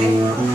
José.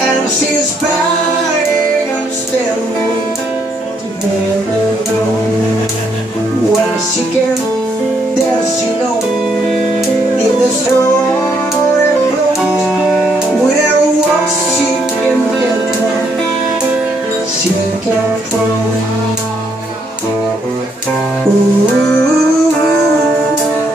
And she's I'm still waiting the When she can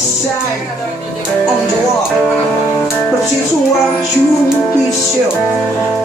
shine on the wall. But it's what you be sure.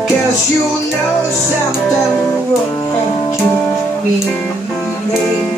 Cause you know something wrong. You be late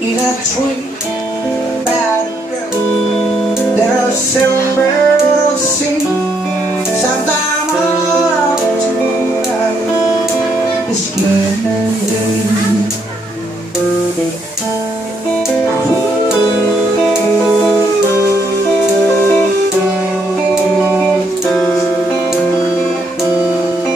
in a dream.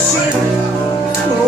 sin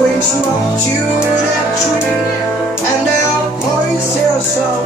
Wings knocked you that tree And our voices are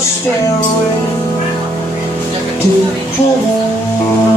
stairway to heaven.